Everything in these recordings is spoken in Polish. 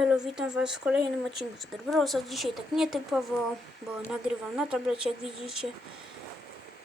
Witam Was w kolejnym odcinku z Gerbrosa. Dzisiaj tak nietypowo, bo nagrywam na tablecie, jak widzicie.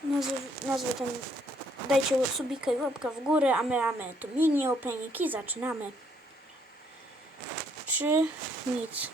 Nazw nazwę ten... Dajcie subika i łapka w górę, a my mamy tu mini opening i zaczynamy. Trzy, nic.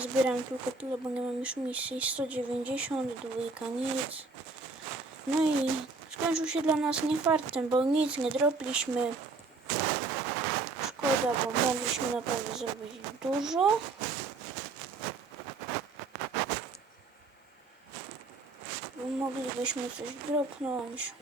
Zbieram tylko tyle, bo nie mam już misji. 190, dwójka, nic. No i skończył się dla nas niefartem, bo nic nie dropliśmy. Szkoda, bo mogliśmy naprawdę zrobić dużo. Bo moglibyśmy coś dropnąć.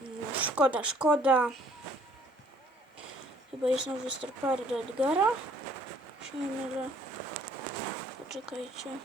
No, szkoda, szkoda. Chyba jest nowy Star Power do Edgara. Się nie mylę. Poczekajcie.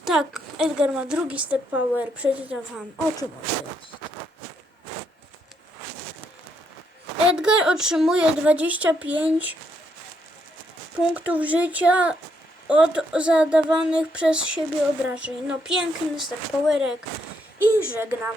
Tak, Edgar ma drugi step power. Przeczytam wam, o czym jest. Edgar otrzymuje 25 punktów życia od zadawanych przez siebie obrażeń. No piękny step powerek i żegnam.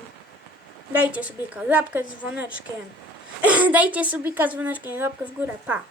Dajcie sobie łapkę z dzwoneczkiem. Dajcie subika dzwoneczkiem łapkę w górę. Pa.